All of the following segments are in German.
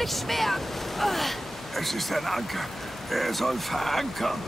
ziemlich schwer. Es ist ein Anker. Er soll verankern.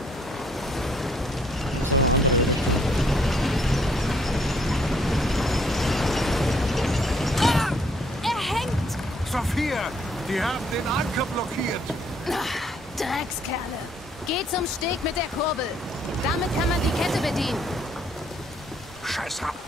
Ah, er hängt. Sophia, die haben den Anker blockiert. Dreckskerle. Geh zum Steg mit der Kurbel. Damit kann man die Kette bedienen. Scheiß Rappen.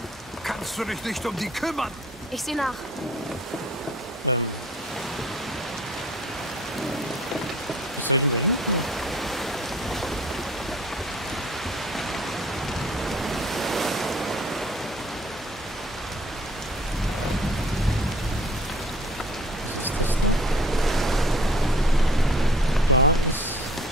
Kannst du dich nicht um die kümmern? Ich sehe nach.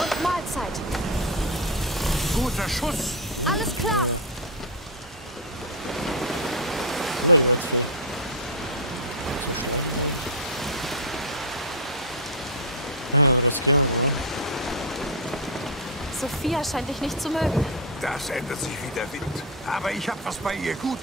Und Mahlzeit. Guter Schuss. Alles klar. Sophia scheint dich nicht zu mögen. Das ändert sich wie der Wind. Aber ich hab was bei ihr gut.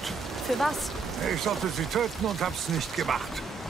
Für was? Ich sollte sie töten und hab's nicht gemacht.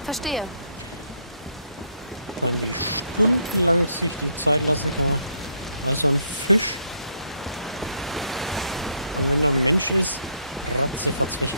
Verstehe.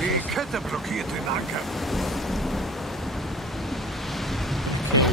Die Kette Anker.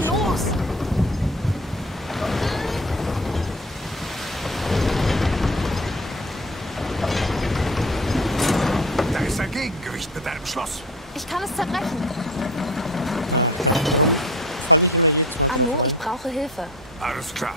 Los! Da ist ein Gegengewicht mit einem Schloss. Ich kann es zerbrechen. Anno, ich brauche Hilfe. Alles klar.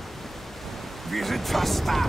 Wir sind fast da.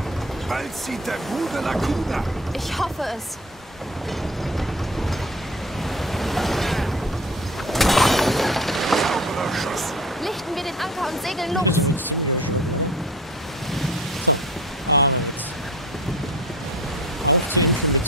Bald sieht der Bruder Lacuna. Ich hoffe es. Sauberer Schuss. Lichten wir den Anker und segeln los.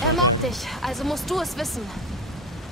Er mag dich, also musst du es wissen.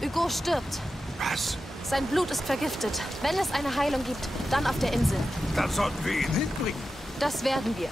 Hugo stirbt. Was? Sein Blut ist vergiftet. Wenn es eine Heilung gibt, dann auf der Insel. Dann sollten wir ihn hinbringen. Das werden wir.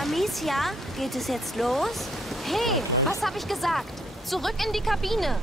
Amicia, geht es jetzt los? Hey, was habe ich gesagt? Zurück in die Kabine.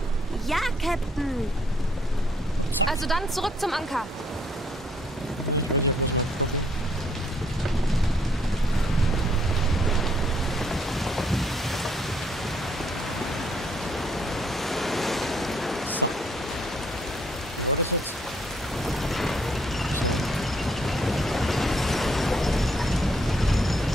Ja, Captain. Also dann zurück zum Anker.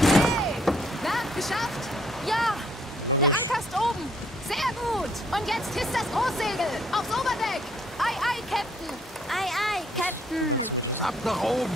Hey! Na, geschafft? Ja, der Anker ist oben. Sehr gut. Und jetzt hisst das Großsegel. Aufs Oberdeck. Ei, ei, Captain. Ei, ei, Captain. Ab nach oben.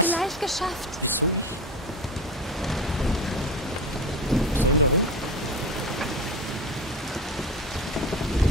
Gleich geschafft.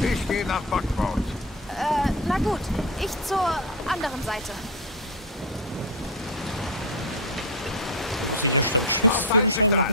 Ich gehe nach Backbord. Äh, na gut. Ich zur anderen Seite. Auf dein Signal.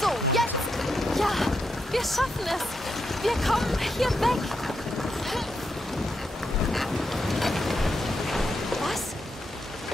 So, jetzt. Ja, wir schaffen es. Wir kommen hier weg. Was?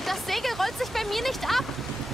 Das Segel rollt sich bei mir nicht ab.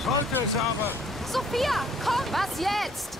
Sollte es aber. Sophia, komm. Was jetzt?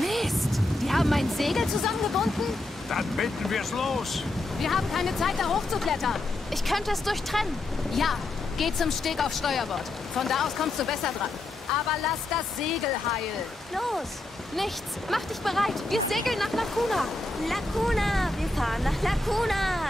Mist! Die haben mein Segel zusammengebunden? Dann binden wir es los. Wir haben keine Zeit, da hochzuklettern. Ich könnte es durchtrennen. Ja, geh zum Steg auf Steuerbord. Von da aus kommst du besser dran. Aber lass das Segel heil. Los. Nichts. Mach dich bereit. Wir segeln nach Lacuna. Lacuna. Wir fahren nach Lacuna.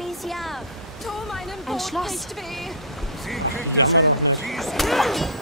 Amicia. Tu meinem Ein Boot Schloss. nicht weh. Sie kriegt es hin. Sie ist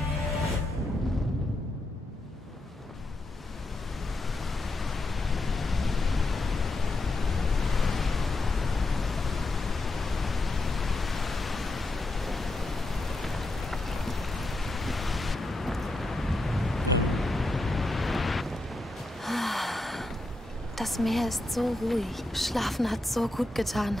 Das Meer ist so ruhig. Schlafen hat so gut getan.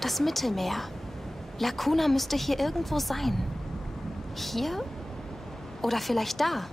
Das Mittelmeer. Lacuna müsste hier irgendwo sein. Hier? Oder vielleicht da?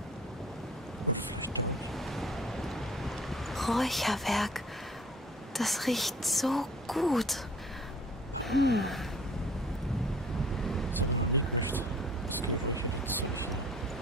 Räucherwerk. Das riecht so gut. Hm.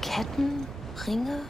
Ketten, Ringe.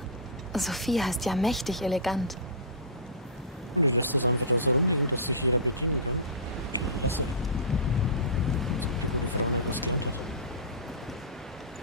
Sophie heißt ja mächtig elegant.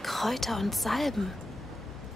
Kräuter und Salben.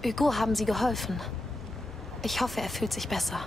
Hugo haben sie geholfen. Ich hoffe, er fühlt sich besser.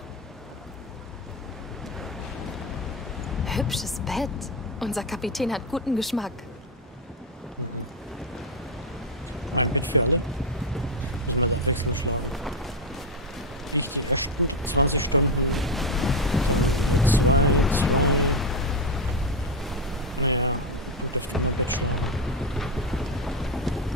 Hübsches Bett. Unser Kapitän hat guten Geschmack.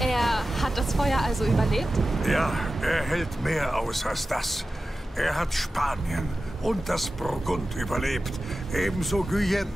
Er hat das Feuer also überlebt? Ja, er hält als das. Er hat Spanien und das Burgund überlebt. Ebenso Guyenne.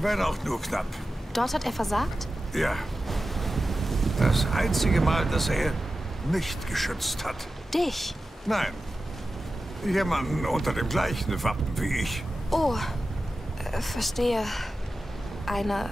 Wenn auch nur knapp. Dort hat er versagt? Ja. Das einzige Mal, dass er nicht geschützt hat. Dich. Nein. Jemanden unter dem gleichen Wappen wie ich. Oh, äh, verstehe. Eine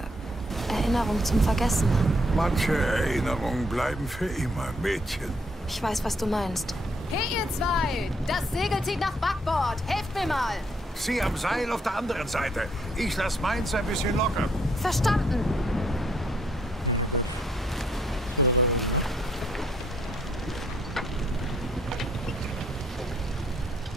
Erinnerung zum Vergessen. Manche Erinnerungen bleiben für immer, Mädchen. Ich weiß, was du meinst. Hey, ihr zwei! Das Segel zieht nach Backbord. Helft mir mal! Sie am Seil auf der anderen Seite. Ich lass meins ein bisschen locker. Verstanden.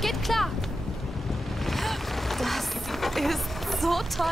Geht klar. Das ist so toll.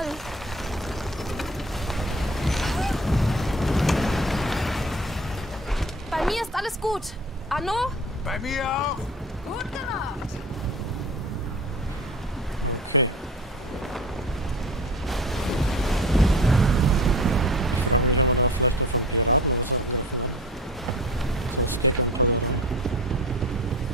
Bei mir ist alles gut. Anno? Bei mir auch. Gut gemacht!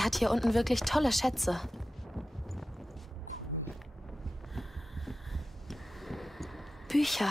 Sie hat hier unten wirklich tolle Schätze. Bücher.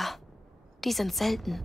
Die sind selten.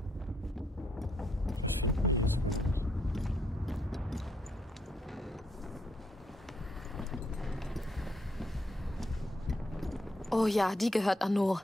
Oh ja, die gehört Anno.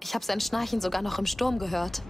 Ich habe sein Schnarchen sogar noch im Sturm gehört.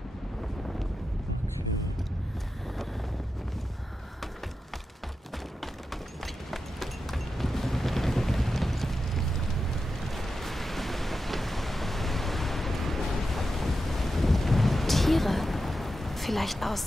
Vielleicht aus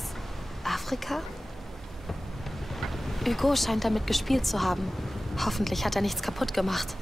Afrika? Hugo scheint damit gespielt zu haben. Hoffentlich hat er nichts kaputt gemacht.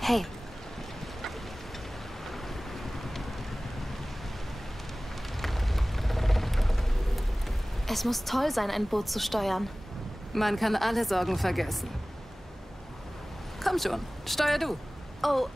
Hey. Es muss toll sein, ein Boot zu steuern. Man kann alle Sorgen vergessen. Komm schon, steuer du. Oh,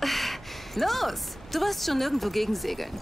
Los, du wirst schon nirgendwo gegensegeln.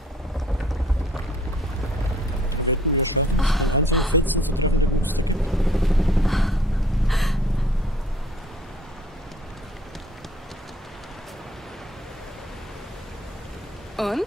Und?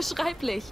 Unbeschreiblich.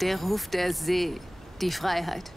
Der Ruf der See, die Freiheit.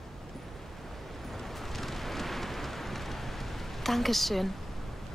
Dankeschön.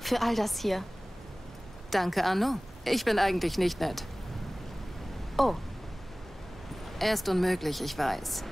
Für all das hier. Danke, Arno. Ich bin eigentlich nicht nett. Oh, Er ist unmöglich, ich weiß.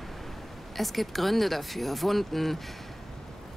Es gibt Gründe dafür, Wunden.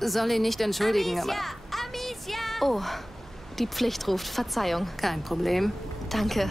Soll ihn nicht entschuldigen, Amicia! aber Amicia! oh. Die Pflicht ruft. Verzeihung. kein Problem. Danke.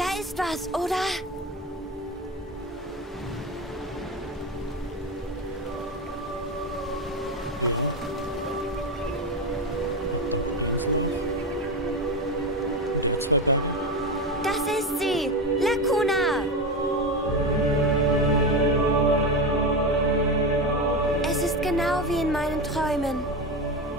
Da ist was, oder?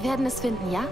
Wir werden es finden, ja?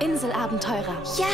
Inselabenteurer. Ja.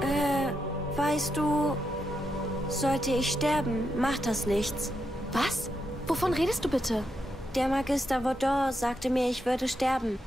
Äh, weißt du, sollte ich sterben, macht das nichts. Was? Wovon redest du bitte? Der Magister Vaudin sagte mir, ich würde sterben.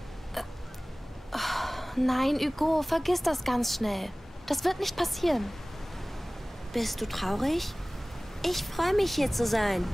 Nein, Hugo, vergiss das ganz schnell. Das wird nicht passieren. Bist du traurig? Ich freue mich, hier zu sein.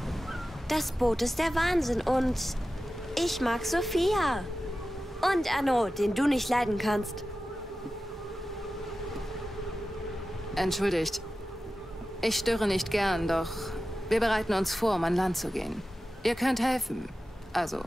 Das Boot ist der Wahnsinn und ich mag Sophia. Und Arno, den du nicht leiden kannst. Entschuldigt. Ich störe nicht gern, doch wir bereiten uns vor, um an Land zu gehen. Ihr könnt helfen. Also,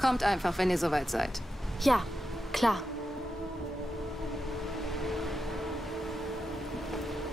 kommt einfach, wenn ihr soweit seid. Ja, klar.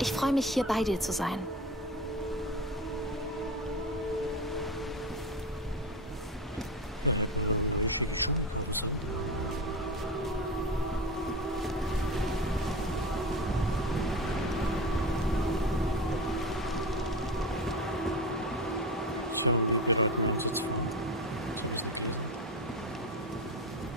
Ich freue mich, hier bei dir zu sein.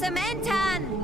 Wuhu! Bereit zum Entern!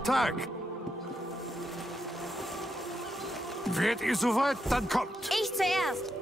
Tag. Wärt ihr soweit, dann kommt. Ich zuerst.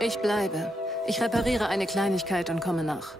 Ich bleibe. Ich repariere eine Kleinigkeit und komme nach.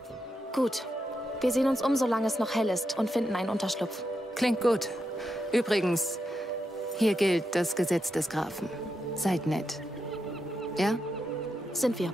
Gut. Wir sehen uns um, solange es noch hell ist und finden einen Unterschlupf. Klingt gut. Übrigens, hier gilt das Gesetz des Grafen. Seid nett. Ja? Sind wir.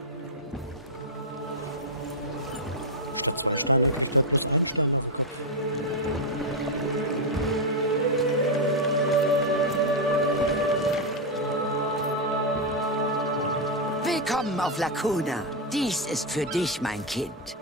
Willkommen auf Lacuna. Dies ist für dich, mein Kind.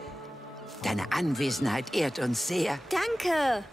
Deine Anwesenheit ehrt uns sehr. Danke.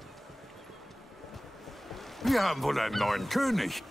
Wir haben wohl einen neuen König.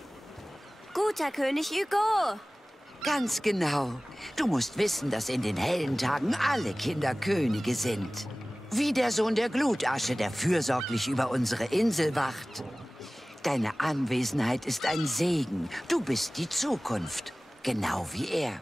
Guter König Hugo. Ganz genau. Du musst wissen, dass in den hellen Tagen alle Kinder Könige sind. Wie der Sohn der Glutasche, der fürsorglich über unsere Insel wacht. Deine Anwesenheit ist ein Segen. Du bist die Zukunft. Genau wie er.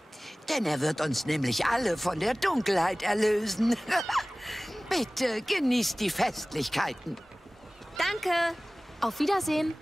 Denn er wird uns nämlich alle von der Dunkelheit erlösen. Bitte genießt die Festlichkeiten. Danke. Auf Wiedersehen.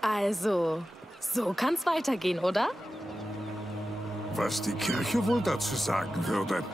Also, so kann's weitergehen, oder? Was die Kirche wohl dazu sagen würde.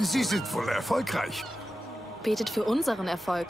Sie sind wohl erfolgreich. Betet für unseren Erfolg.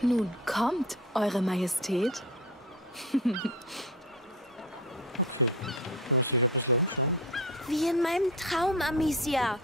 Nun kommt, Eure Majestät. Wie in meinem Traum, Amicia.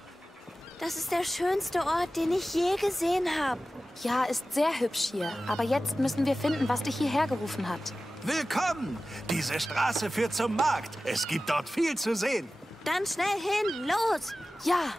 Das ist der schönste Ort, den ich je gesehen habe. Ja, ist sehr hübsch hier. Aber jetzt müssen wir finden, was dich hierher gerufen hat. Willkommen! Diese Straße führt zum Markt. Es gibt dort viel zu sehen. Dann schnell hin, los! Ja,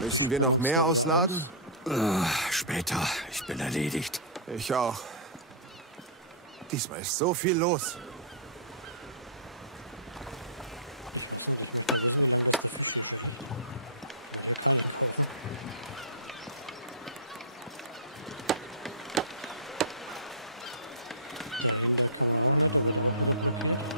Müssen wir noch mehr ausladen? Später. Ich bin erledigt. Ich auch. Diesmal ist so viel los.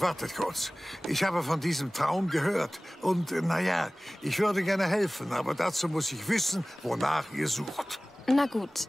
Wartet kurz. Ich habe von diesem Traum gehört. Und äh, naja, ich würde gerne helfen, aber dazu muss ich wissen, wonach ihr sucht. na gut.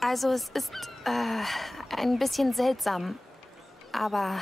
Also es ist äh, ein bisschen seltsam. Aber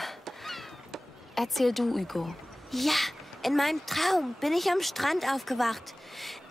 erzähl du, Hugo. Ja, in meinem Traum bin ich am Strand aufgewacht.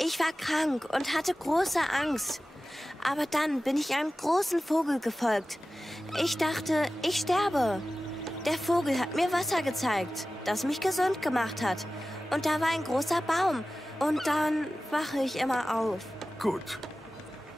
Ich war krank und hatte große Angst. Aber dann bin ich einem großen Vogel gefolgt. Ich dachte, ich sterbe. Der Vogel hat mir Wasser gezeigt, das mich gesund gemacht hat. Und da war ein großer Baum. Und dann wache ich immer auf. Gut.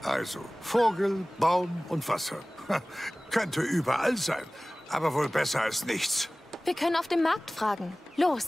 Also, Vogel, Baum und Wasser. Könnte überall sein, aber wohl besser als nichts. Wir können auf dem Markt fragen. Los.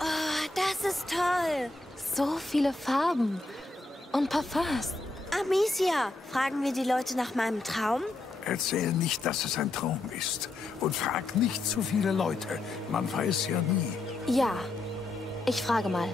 Oh, das ist toll. So viele Farben. Und Parfums. Amicia, fragen wir die Leute nach meinem Traum? Erzähl nicht, dass es ein Traum ist. Und frag nicht zu viele Leute. Man weiß ja nie. Ja. Ich frage mal.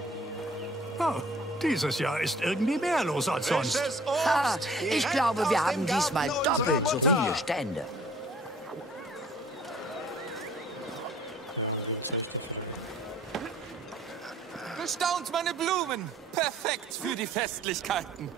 Oh, dieses Jahr ist irgendwie mehr los als sonst. Ha, ich glaube, wir haben diesmal doppelt so viele Stände. Bestaunt meine Blumen. Perfekt für die Festlichkeiten.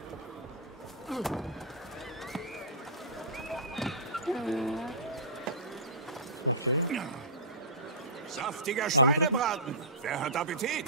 Saftiger Schweinebraten. Wer hat Appetit?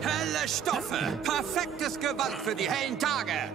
Helle Stoffe. Perfektes Gewand für die hellen Tage.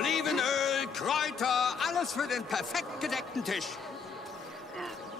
Olivenöl, Kräuter, alles für den perfekt gedeckten Tisch.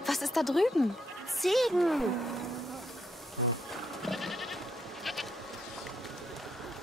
Was ist da drüben? Ziegen.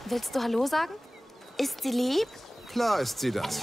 Willst du Hallo sagen? Ist sie lieb? Klar ist sie das.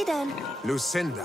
Sie denn? Lucinda.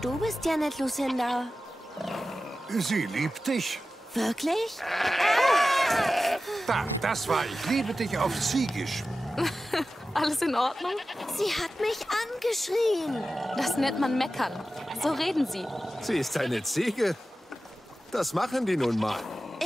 Du bist ja nicht Lucinda. Sie liebt dich. Wirklich? Da, das war Ich liebe dich auf Ziegisch. Alles in Ordnung? Sie hat mich angeschrien. Das nennt man meckern. So reden sie. Sie ist eine Ziege. Das machen die nun mal.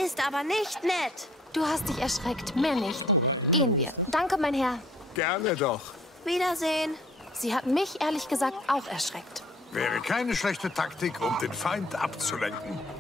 Ist aber nicht nett. Du hast dich erschreckt, mehr nicht. Gehen wir. Danke, mein Herr. Gerne doch. Wiedersehen. Sie hat mich ehrlich gesagt auch erschreckt. Wäre keine schlechte Taktik, um den Feind abzulenken.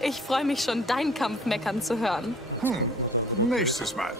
Ich freue mich schon, deinen Kampf meckern zu hören. Nächstes Mal.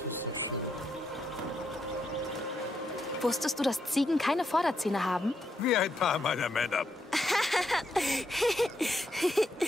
Wusstest du, dass Ziegen keine Vorderzähne haben? Wie ein paar meiner Männer.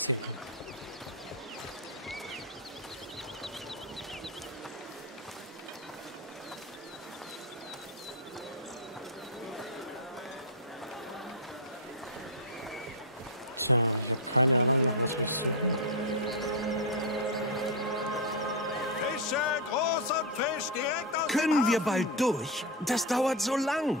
Das dauert so lang.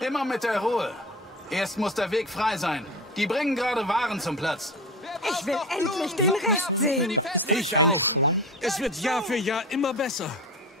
Immer mit der Ruhe. Erst muss der Weg frei sein. Die bringen gerade Waren zum Platz. Ich will endlich den Rest sehen. Ich auch. Es wird Jahr für Jahr immer besser.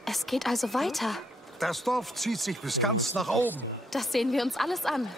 Es geht also weiter. Das Dorf zieht sich bis ganz nach oben. Das sehen wir uns alles an.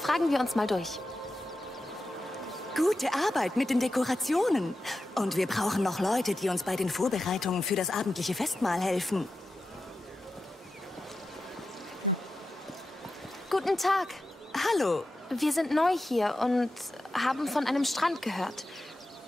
Fragen wir uns mal durch. Gute Arbeit mit den Dekorationen. Und wir brauchen noch Leute, die uns bei den Vorbereitungen für das abendliche Festmahl helfen. Guten Tag. Hallo. Wir sind neu hier und haben von einem Strand gehört.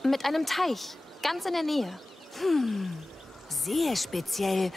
Mit einem Teich. Ganz in der Nähe. Sehr speziell.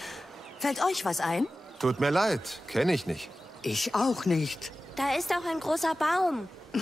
Fällt euch was ein? Tut mir leid, kenne ich nicht. Ich auch nicht. Da ist auch ein großer Baum.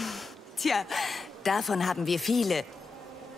Tja, davon haben wir viele.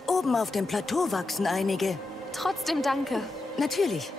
Oben auf dem Plateau wachsen einige. Trotzdem danke. Natürlich.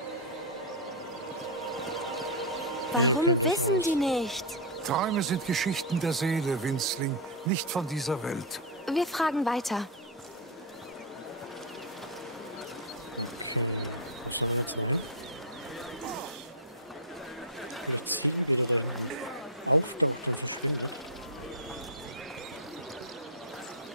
Warum wissen die nicht? Träume sind Geschichten der Seele, Winzling, nicht von dieser Welt. Wir fragen weiter.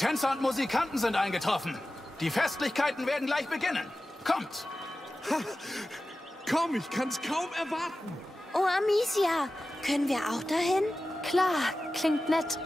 Tänzer und Musikanten sind eingetroffen. Die Festlichkeiten werden gleich beginnen. Kommt! Komm, ich kann's kaum erwarten. Oh, Amicia, können wir auch dahin? Klar, klingt nett.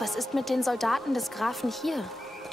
Was ist mit den Soldaten des Grafen hier?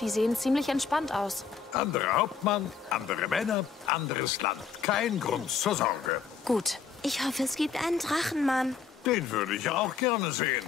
Die sehen ziemlich entspannt aus. Anderer Hauptmann, andere Männer, anderes Land. Kein Grund zur Sorge. Gut. Ich hoffe, es gibt einen Drachenmann. Den würde ich auch gerne sehen.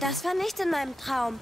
Das war nicht in meinem Traum.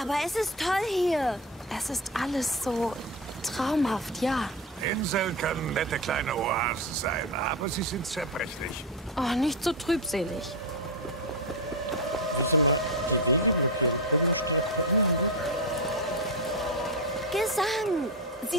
Aber es ist toll hier. Es ist alles so traumhaft, ja. Inseln können nette kleine Oasen sein, aber sie sind zerbrechlich. Oh, nicht so trübselig.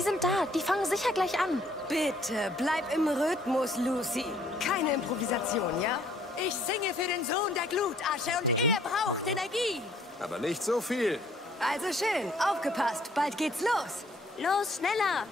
Sie sind da. Die fangen sicher gleich an. Bitte, bleib im Rhythmus, Lucy. Keine Improvisation, ja? Ich singe für den Sohn der Glutasche und er braucht Energie. Aber nicht so viel. Also schön, aufgepasst. Bald geht's los. Los, schneller.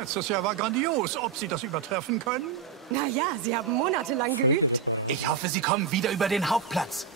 Letztes Jahr war grandios. Ob Sie das übertreffen können? Na ja, Sie haben monatelang geübt. Ich hoffe, Sie kommen wieder über den Hauptplatz.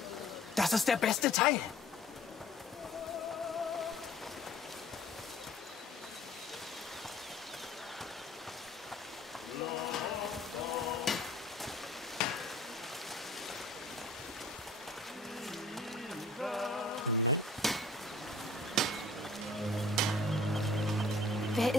Das ist der beste Teil.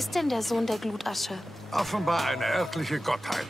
Ist denn der Sohn der Glutasche? Offenbar eine örtliche Gottheit.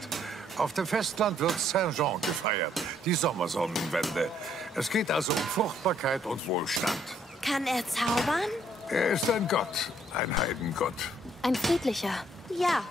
Auf dem Festland wird Saint-Jean gefeiert, die Sommersonnenwende. Es geht also um Fruchtbarkeit und Wohlstand. Kann er zaubern? Er ist ein Gott, ein Heidengott. Ein friedlicher. Ja.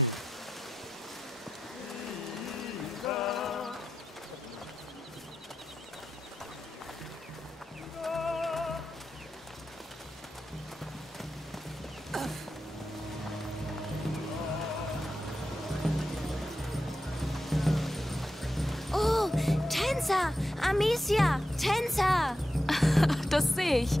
Tänzer! Amicia! Tänzer! Das sehe ich.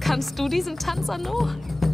Kannst du diesen Tanz, Anno?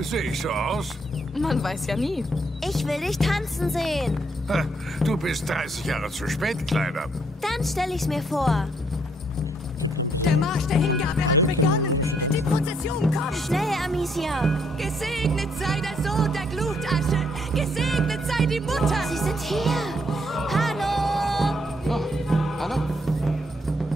Sehe ich so aus? Man weiß ja nie. Ich will dich tanzen sehen. Ha, Du bist 30 Jahre zu spät, Kleiner. Dann stelle ich's mir vor. Der Marsch der Hingabe hat begonnen. Die Prozession kommt. Schnell, Amicia. Gesegnet sei der Sohn der Glutasche. Gesegnet sei die Mutter. Sie sind hier.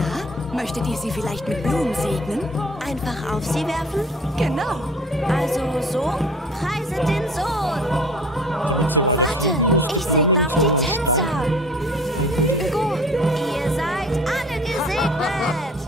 Na, möchtet ihr sie vielleicht mit Blumen segnen? Einfach auf sie werfen? Genau. Also so? Preise den Sohn! Warte, ich segne auf die Tänzer. Hugo, ihr seid alle gesegnet.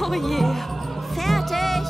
Oh je. Fertig.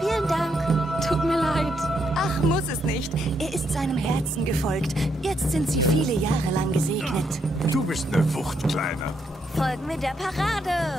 Vielen Dank. Tut mir leid. Ach, muss es nicht. Er ist seinem Herzen gefolgt. Jetzt sind sie viele Jahre lang gesegnet. Du bist eine Wucht, Kleiner. Folgen wir der Parade.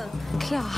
Klar.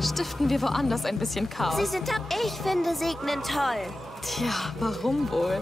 Stiften wir woanders ein bisschen Sie Chaos. sind ab. Ich finde Segnen toll. Tja, warum wohl?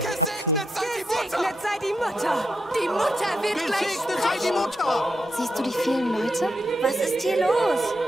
Gesegnet sei die Mutter! Gesegnet sei die Mutter. Die Mutter wird gleich Gesegnet sei die Mutter! Siehst du die vielen Leute? Was ist hier los?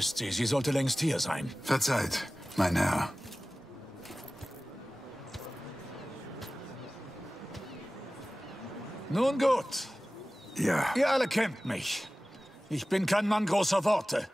Ist sie? Sie sollte längst hier sein. Verzeiht, mein Herr. Nun gut. Ja. Ihr alle kennt mich. Ich bin kein Mann großer Worte.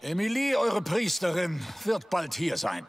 Emilie, eure Priesterin, wird bald hier sein.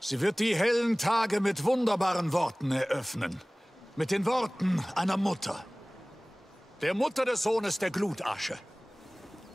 Sie wird die hellen Tage mit wunderbaren Worten eröffnen. Mit den Worten einer Mutter. Der Mutter des Sohnes der Glutasche.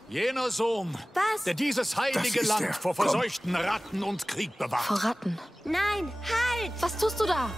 Jener Sohn, Was? der dieses heilige Land vor Komm. verseuchten Ratten und Krieg bewacht. Vor Ratten. Nein, halt! Was tust du da?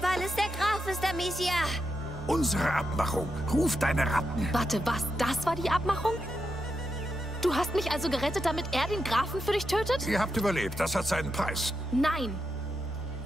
Weil es der Graf ist, Amicia. Unsere Abmachung. Ruf deine Ratten. Warte, was? Das war die Abmachung? Du hast mich also gerettet, damit er den Grafen für dich tötet? Ihr habt überlebt. Das hat seinen Preis. Nein.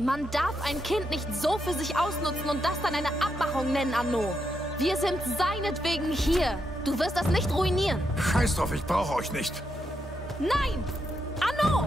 Man darf ein Kind nicht so für sich ausnutzen und das dann eine Abmachung nennen, Anno. Wir sind seinetwegen hier. Du wirst das nicht ruinieren. Scheiß drauf, ich brauche euch nicht. Nein! Anno!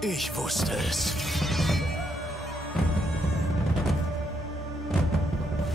Ich wusste es.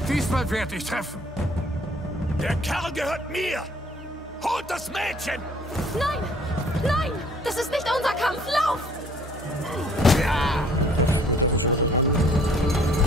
Diesmal werde ich treffen. Der Kerl gehört mir! Holt das Mädchen! Nein! Nein! Das ist nicht unser Kampf! Lauf!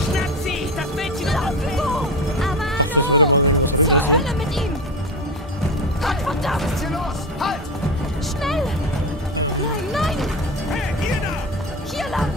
Schnappt sie! Das Mädchen Lauf, verdammt! Was ist hier los? Halt! Schnell! Nein, nein! Hey, ihr da! Hier lang!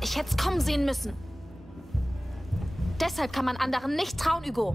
Ich hätte es kommen sehen müssen. Deshalb kann man anderen nicht trauen, Hugo.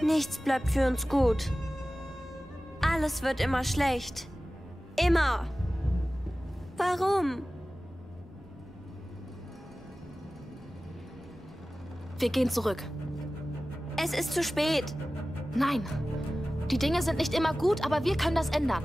Nichts bleibt für uns gut. Alles wird immer schlecht. Immer. Warum? Wir gehen zurück. Es ist zu spät. Nein. Die Dinge sind nicht immer gut, aber wir können das ändern.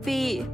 Wie?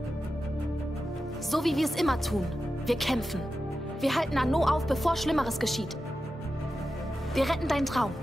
So wie wir es immer tun. Wir kämpfen. Wir halten Anno auf, bevor Schlimmeres geschieht. Wir retten deinen Traum.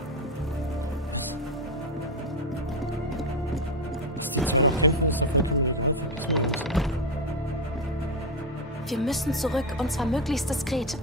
Wir müssen zurück, und zwar möglichst diskret.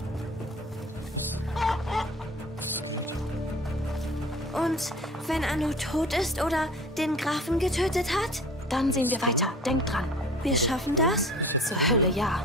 Und wenn Anno tot ist oder den Grafen getötet hat? Dann sehen wir weiter. Denk dran. Wir schaffen das? Zur Hölle, ja.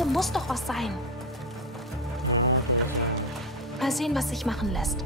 Hier muss doch was sein. Mal sehen, was sich machen lässt.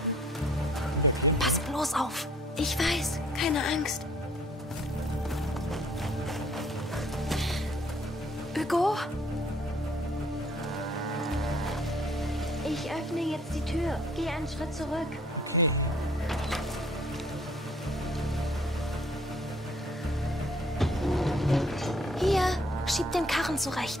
Schieb den Karren zurecht.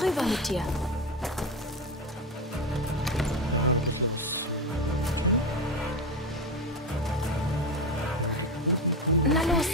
Rüber mit dir. Na los.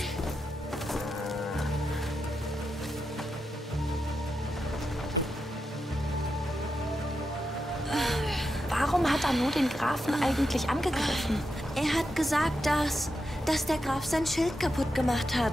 Warum hat Anu den Grafen eigentlich angegriffen? Er hat gesagt, dass, dass der Graf sein Schild kaputt gemacht hat.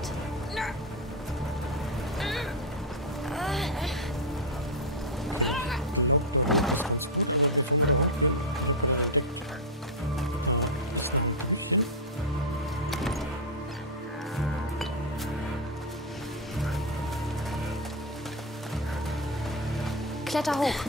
Kletter hoch.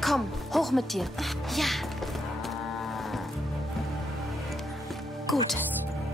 Komm, hoch mit dir.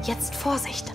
Jetzt Vorsicht.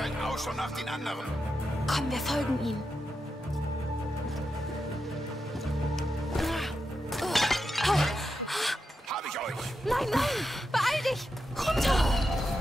Ich halte Ausschau nach den anderen. Komm, wir folgen ihm. Hab ich euch! Nein, nein! Beeil dich! Runter!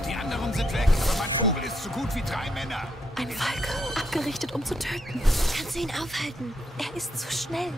Die anderen sind weg, aber mein Vogel ist so gut wie drei Männer. Ein Falke, abgerichtet, um zu töten. Kannst du ihn aufhalten? Er ist zu schnell.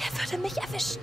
Der würde mich erwischen.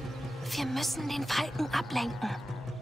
Wir müssen den Falken ablenken.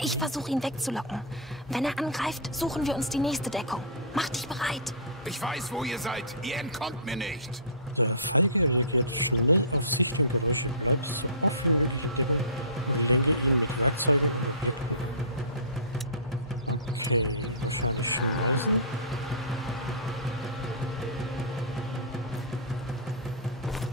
Ich versuche ihn wegzulocken. Wenn er angreift, suchen wir uns die nächste Deckung. Mach dich bereit. Ich weiß, wo ihr seid. Ihr entkommt mir nicht.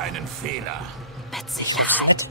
Ihr einen Fehler. Mit Sicherheit.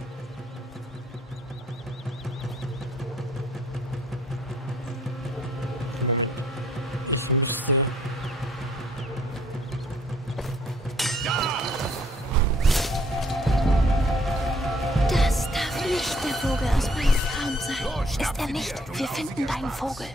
Das darf nicht der Vogel aus meinem Traum Los, Ist er nicht? Wir finden deinen. Vogel.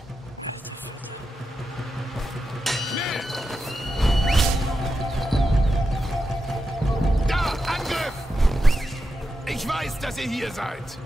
Seid.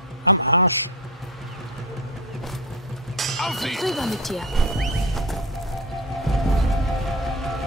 Auf sie! Rüber mit dir.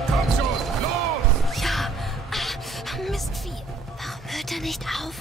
Komm schon, los! Ja. Ah, Mistvieh. Warum hört er nicht auf?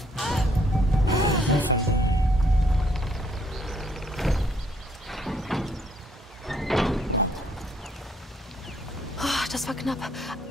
Oh, das war knapp,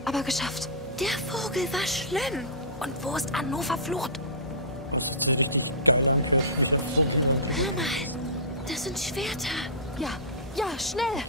aber geschafft. Der Vogel war schlimm. Und wo ist Anno verflucht? Schwerter. Ja, ja, schnell.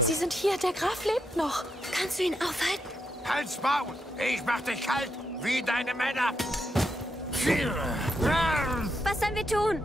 Sie sind hier, der Graf lebt noch. Kannst du ihn aufhalten? Halt's Maul! Ich mach dich kalt, wie deine Männer! Was sollen wir tun?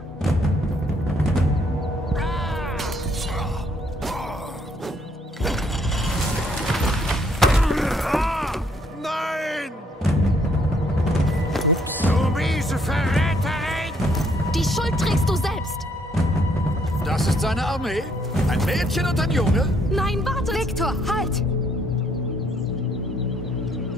Das ist seine Armee? Ein Mädchen und ein Junge? Nein, warte. Victor, halt!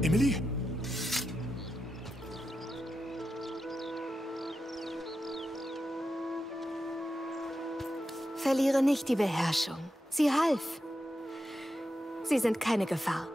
Emily? Verliere nicht die Beherrschung. Sie half. Sie sind keine Gefahr.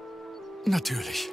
Natürlich.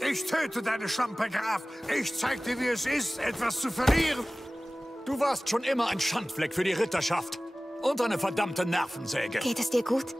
Ich töte deine Schlampe, Graf! Ich zeig dir, wie es ist, etwas zu verlieren! Du warst schon immer ein Schandfleck für die Ritterschaft. Und eine verdammte Nervensäge. Geht es dir gut?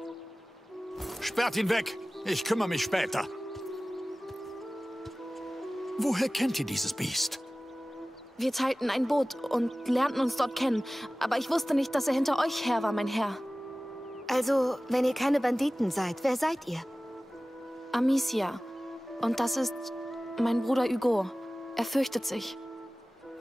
Sperrt ihn weg. Ich kümmere mich später. Woher kennt ihr dieses Biest? Wir teilten ein Boot und lernten uns dort kennen. Aber ich wusste nicht, dass er hinter euch her war, mein Herr. Also, wenn ihr keine Banditen seid, wer seid ihr? Amicia. Und das ist mein Bruder Hugo. Er fürchtet sich.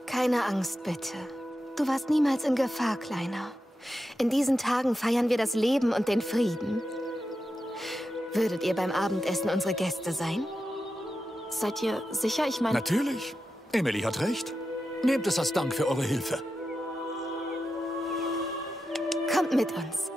Keine Angst, bitte. Du warst niemals in Gefahr, Kleiner. In diesen Tagen feiern wir das Leben und den Frieden. Würdet ihr beim Abendessen unsere Gäste sein? Seid ihr sicher? Ich meine... Natürlich. Emily hat recht. Nehmt es als Dank für eure Hilfe. Kommt mit uns.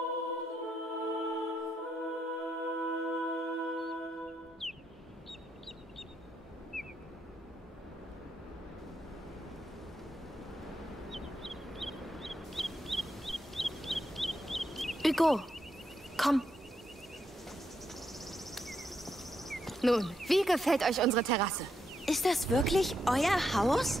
Gefällt euch unsere Terrasse? Ist das wirklich euer Haus?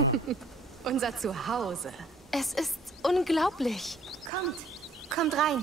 Unser Zuhause. Es ist unglaublich. Kommt, kommt rein.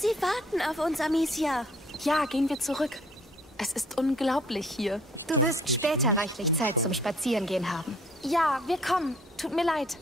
Sie warten auf uns, Amicia. Ja, gehen wir zurück. Es ist unglaublich hier. Du wirst später reichlich Zeit zum Spazierengehen haben. Ja, wir kommen. Tut mir leid.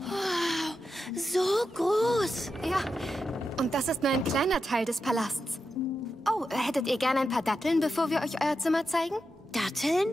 Wow, so groß. Ja, und das ist nur ein kleiner Teil des Palasts. Hättet ihr gerne ein paar Datteln, bevor wir euch euer Zimmer zeigen? Datteln?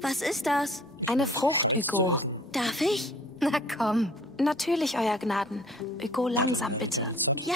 Was ist das? Eine Frucht, Hugo. Darf ich? Na komm. Natürlich, Euer Gnaden. Hugo, langsam bitte. Ja.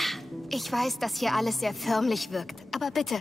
Ich weiß, dass hier alles sehr förmlich wirkt. Aber bitte,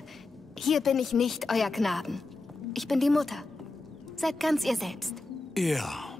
hier bin ich nicht Euer Gnaden. Ich bin die Mutter. Seid ganz ihr selbst. Ja.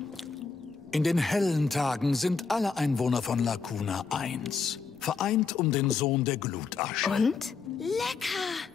In den hellen Tagen sind alle Einwohner von Lacuna eins. Vereint um den Sohn der Glutasche. Und? Lecker.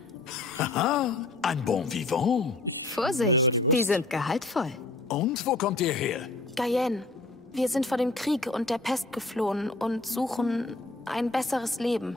Haha, ein Bon Vivant. Vorsicht, die sind gehaltvoll. Und wo kommt ihr her? Guyenne, wir sind vor dem Krieg und der Pest geflohen und suchen ein besseres Leben.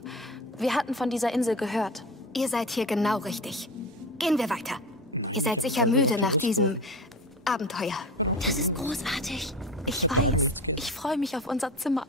Wir hatten von dieser Insel gehört. Ihr seid hier genau richtig. Gehen wir weiter. Ihr seid sicher müde nach diesem Abenteuer. Das ist großartig. Ich weiß. Ich freue mich auf unser Zimmer.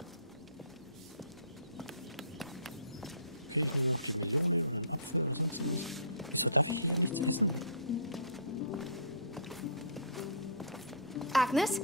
Agnes,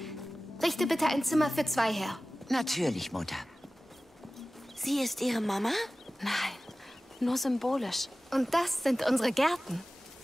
richte bitte ein Zimmer für zwei her. Natürlich, Mutter. Sie ist Ihre Mama? Nein, nur symbolisch. Und das sind unsere Gärten.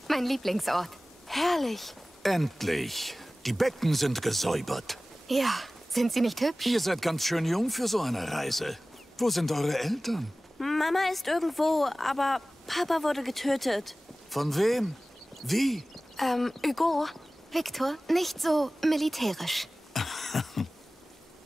Mein Lieblingsort. Herrlich. Endlich. Die Becken sind gesäubert. Ja, sind sie nicht hübsch? Ihr seid ganz schön jung für so eine Reise. Wo sind eure Eltern? Mama ist irgendwo, aber Papa wurde getötet. Von wem? Wie? Ähm, Hugo? Victor, nicht so militärisch.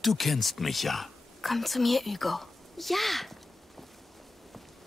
Du kennst mich ja. Komm zu mir, Hugo. Ja.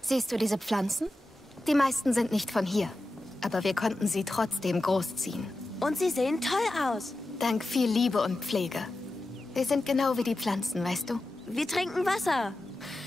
Siehst du diese Pflanzen? Die meisten sind nicht von hier. Aber wir konnten sie trotzdem großziehen. Und sie sehen toll aus. Dank viel Liebe und Pflege. Wir sind genau wie die Pflanzen, weißt du? Wir trinken Wasser.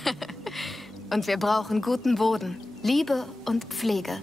Und wir brauchen guten Boden, Liebe und Pflege.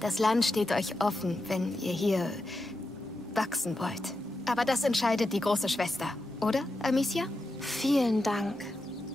Das Land steht euch offen, wenn ihr hier wachsen wollt. Aber das entscheidet die große Schwester, oder, Amicia? Vielen Dank.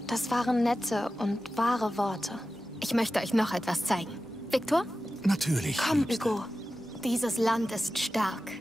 Das waren nette und wahre Worte. Ich möchte euch noch etwas zeigen. Victor? Natürlich. Komm, Hugo. Dieses Land ist stark.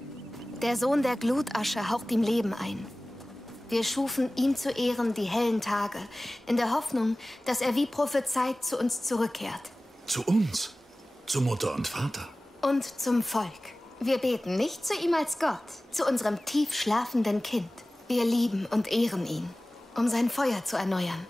Der Sohn der Glutasche haucht ihm Leben ein. Wir schufen ihm zu Ehren die hellen Tage, in der Hoffnung, dass er wie prophezeit zu uns zurückkehrt. Zu uns? Zu Mutter und Vater? Und zum Volk. Wir beten nicht zu ihm als Gott, zu unserem tief schlafenden Kind. Wir lieben und ehren ihn, um sein Feuer zu erneuern.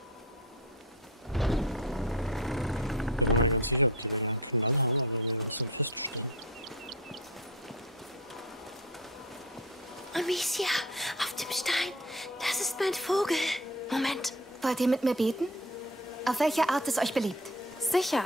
Amicia, auf dem Stein. Das ist mein Vogel. Moment. Wollt ihr mit mir beten? Auf welche Art es euch beliebt? Sicher.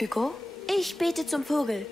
Hugo? Ich bete zum Vogel.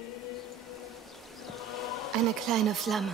Eine kleine Flamme,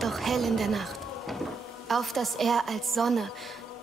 doch hell in der Nacht. Auf dass er als Sonne,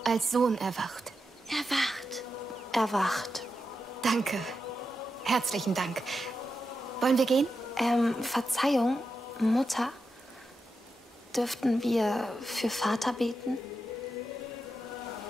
als Sohn erwacht. Erwacht. Erwacht. Danke. Herzlichen Dank. Wollen wir gehen? Ähm, Verzeihung, Mutter. Dürften wir für Vater beten?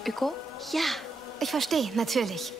Hugo? Ja. Ich verstehe, natürlich.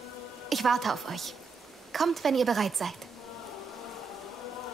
Ich warte auf euch. Kommt, wenn ihr bereit seid.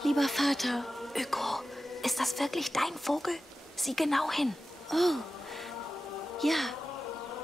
Lieber Vater. Hugo, ist das wirklich dein Vogel? Sieh genau hin. Oh. Ja.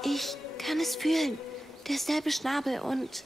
Ich kann es fühlen. Derselbe Schnabel und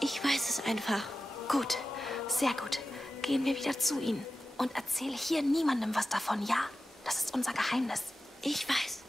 ich weiß es einfach. Gut. Sehr gut. Gehen wir wieder zu ihnen. Und erzähl hier niemandem was davon, ja? Das ist unser Geheimnis. Ich weiß.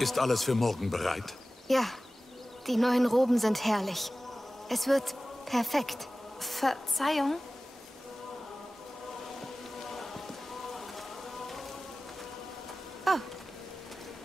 Ist alles für morgen bereit? Ja, die neuen Roben sind herrlich. Es wird perfekt. Verzeihung? Oh.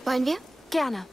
Wollen wir? Gerne.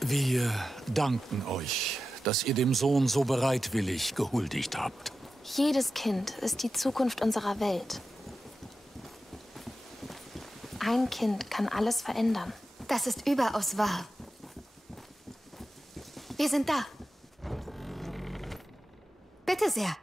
Wir danken euch, dass ihr dem Sohn so bereitwillig gehuldigt habt. Jedes Kind ist die Zukunft unserer Welt. Ein Kind kann alles verändern. Das ist überaus wahr. Wir sind da. Bitte sehr.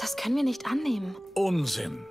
Das können wir nicht annehmen. Unsinn.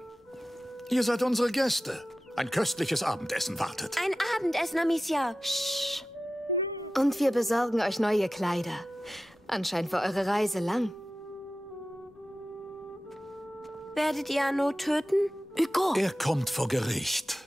Ihr seid unsere Gäste. Ein köstliches Abendessen wartet. Ein Abendessen, Amicia. Shh. Und wir besorgen euch neue Kleider. Anscheinend war eure Reise lang. Werdet ihr Arno töten? Hugo! Er kommt vor Gericht.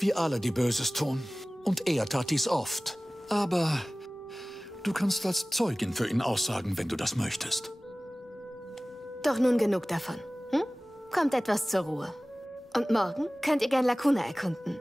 Wir alle, die Böses tun. Und er tat dies oft. Aber du kannst als Zeugin für ihn aussagen, wenn du das möchtest. Doch nun genug davon. Hm? Kommt etwas zur Ruhe. Und morgen könnt ihr gern Lacuna erkunden.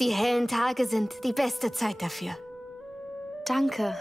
Die hellen Tage sind die beste Zeit dafür. Danke.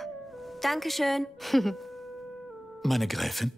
Dankeschön. Meine Gräfin?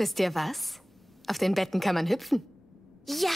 Wisst ihr was? Auf den Betten kann man hüpfen. Ja.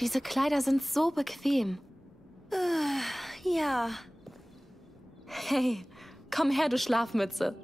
Diese Kleider sind so bequem. Äh, ja. Hey, komm her, du Schlafmütze.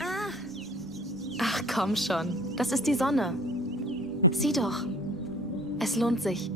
Ah. Ach, komm schon. Das ist die Sonne. Sieh doch. Es lohnt sich.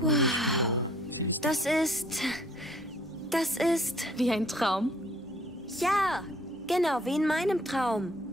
Wow. Das ist... Das ist... Wie ein Traum? Ja, genau wie in meinem Traum.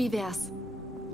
Wie wär's?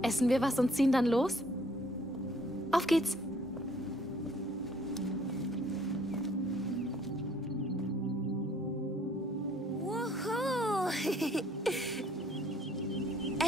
Essen wir was und ziehen dann los? Auf geht's!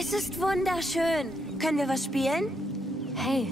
Es ist wunderschön. Können wir was spielen? Hey,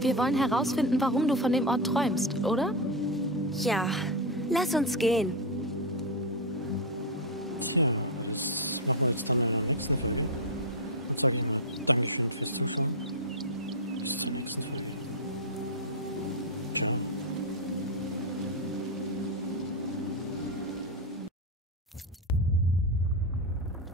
wir wollen herausfinden, warum du von dem Ort träumst, oder? Ja, lass uns gehen.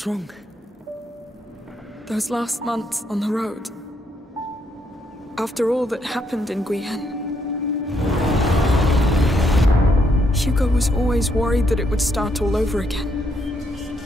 What's wrong? Those last months on the road. After all that happened in Guyenne. Hugo was always worried that it would start all over again.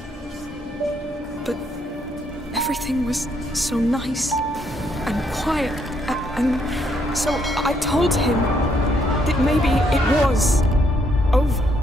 But everything was so nice and quiet, and so I told him that maybe it was over.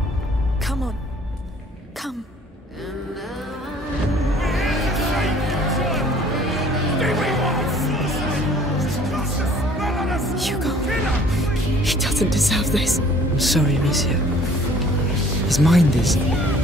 Mind is...